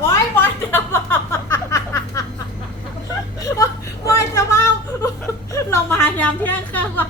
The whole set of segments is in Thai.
โอ้ยบอยจะเมาบอยจะเมาเรามายามเที่ยงคืนว่ะ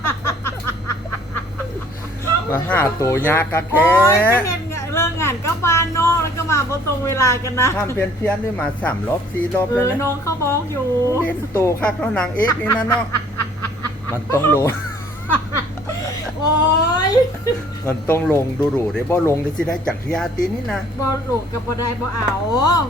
มาหาตัวยากกะแกโอ้ยก็เห็นเรื่องงานก็บ้านนอกแล้วก็มาพอตรงเวลากันนะทำเพี้ยนเพี้ยนๆด้วยมาสามรอบสี่รอบเอแล้วอนะน้องเขาบอกอยู่ เล่นโตคักแล้วนางเอกนี่นะเนาะมันต้องลงโอ้ย มันต้องลงดูดูเดี๋ยวบ่ลงได้สิได้จากพิยาตีนี่นะบอลูกกับบ่ได้บ่เอา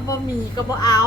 บ่มีกับบ่เอา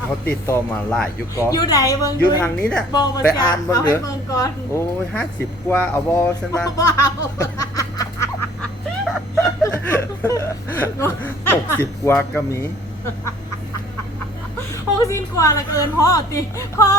เขาติดต่อมาหลายอยู่ก็อยู่ไหนเบิ่งอยู่ทางนี้น่ะบอกมาไปจ้ะอ่านเบิ่งเอาเด้ให้อเบิ่งก่อนโอ้ยห้าสิบกว่าเอาบอสนะบ่เอาหกสิบกว่าก็มีหกสิบกว่าละเกินพ่อติพ่อ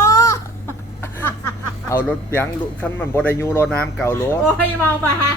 เอารถเปียงลุคันมันบ่ได้อยูรอน้ำเก่ารถโอ้ยเมาไปฮะ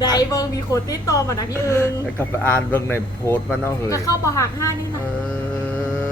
ใดเบิ่งมีคนติดต่อมานะพี่อึงแล้วก็ไปอ่านเบิ่งในโพสต์มันเนาะเฮ้ยจะเข้าบ่หักห้านี่เอนะ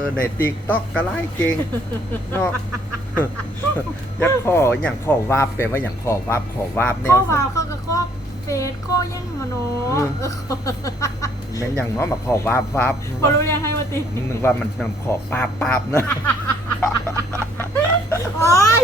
อในติ๊กต็อกก็ไล่เก่งเนาะอยากขออย่างขอวาบแปลว่าอย่างขอวาบขอวาบแนข้อววาวเข้ากับข้อเฟซข้อยังมาโนอืมเออแม่นอย่างเน้อมาขอวาบวาบพอรู้ยังให้มาติ นึกว่ามันมันขอปาบปาบนะโอ้ย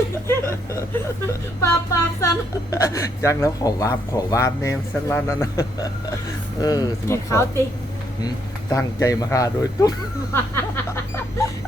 ปาบปาบสันจังแล้วขอวาบขอวาบแนวสักแล้วนั่นนะเออสมกินขอข้าวติหืมตั้งใจมาหาโดยตุ้ม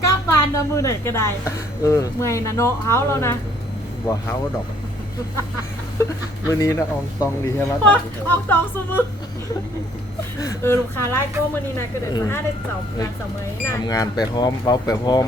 กล้าบานเดินมือไหนก็ได้ เออ เมื่อยนะเนาะเฮาแล้วนะบ่เฮาดอก มื้อนี้นะอองตองดีใช่ไหมโอ๊ยออกสองสมือเออลูกค้าไล่ก็มือนี้นะก็เดินมาห้าได้เสาเงานเสาเมยนะทำงานไปพร้อมเว้าไปพร้อม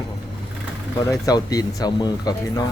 บ่ได้เซาตีนเซามือกับพี่น้อง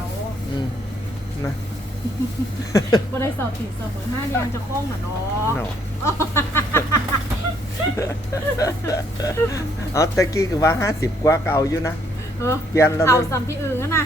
อืมนะบ่ได้เสาติดเสาเมยห้ายังจะคล้องน่ะเนาะเนาะเอาตะกี้คือว่า50กว่าก็เอาอยู่นะเออเปลี่ยนแล้วเอาเลยซ้ำพี่อึงอะ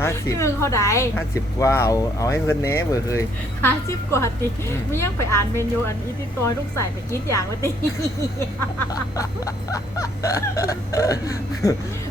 นะพี่50อึงเขาได้50กว่าเอาเอาให้เพิ่นแหน่เบ่เฮ้ยห้าสิบกว่าติอืม ไม่ยังไปอ่านเมนูอันอีติตอยลูกใส่ไปกินอย่างว่าติ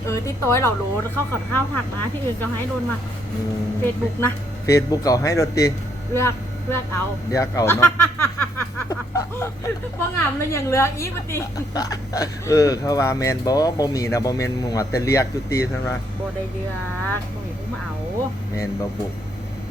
เออติตอยเรารู้เข้าขับข้าวผักนะที่อื่นก็ให้โดนมาอืมเฟซบุ๊กนะ Facebook เอาให้ดนตรีเลือกเลือกเอา เรียกเอาเนาะ พองามเลยยังเลือกอีกว่าติเออเขาว่าแม่นบ่บ่มีนะบ่แม่นหมู่ว่าแต่เรียกอยู่ตีซั่นว่าโบได้เลือกบ่มีผู้มาเอาแม่นบ่บุก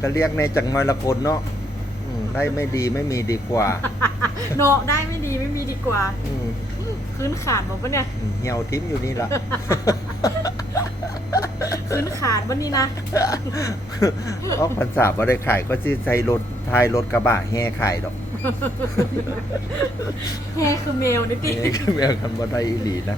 ก็เรียกในจังน้อยละคนเนาะอืมได้ไม่ดีไม่มีดีกว่าเนาะได้ไม่ดีไม่มีดีกว่าอืมขึ้นขาดบอกปะเนี่ยเหี่ยวทิ้มอยู่นี่ล่ะขึ้นขาดวันนี้นะออกพรรษาบ่ได้ขายก็สิใช้รถท้ายรถกระบะแห่ขายดอก แฮคือเมลนี่ติแห่ก็แม่กันบ่ได้อีหลีนะ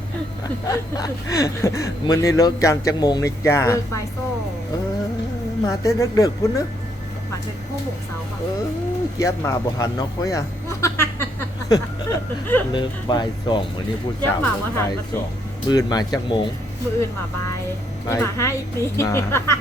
มื้อนี้เลิกกันจังโมงนี่จ้าเลิกไฟโซ่เออ มาแต่เด็กๆพุ่นเนอะมาเป็นผู้หมงเสาป่ะเออเจี๊ยบมาบ่ทันเนาะค่อยอะเลิกบ่ายสองมื้อนี้ผู้สาวบ่ายสองปืนมาจักโมงมืออื่นมาบายบายมาห้าอีกทีมา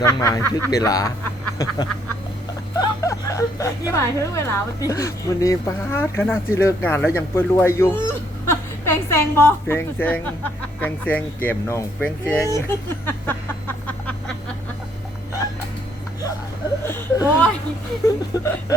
ต้องมาทึกเวลา ที่หมายถึงเวลาวันตีวันนี้ป้าดขนาดที่เลิกงานแล้วยังไปรวยอยู่แปลงแซงบอกเพลงแซงเพลงแซงเกมน้องเพลงแซงโอ้ย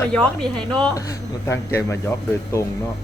มายอกดีไฮโน่มันตั้งใจมายอบโดยตรงเนาะ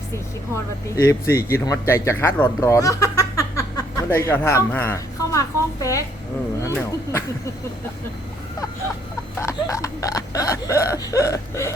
FC คิดฮอนวันตีเอฟสี่กินฮอตใจจะคัดร้อนร้อนๆเมื่อใดก็ทำฮะเข้ามาคล้องเป๊กเออนั่นแนว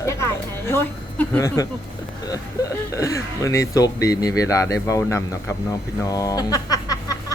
ยักอายไฮโน่ยมื่อนี้โชคดีมีเวลาได้เว้านำเนาะครับน้องพี่น้อง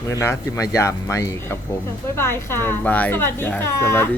เมื่อนะที่มายามไม่ครับผม บ๊ายบายค่ะ บ๊ายบายสวัสดีจ้าค่ะ สวัสดี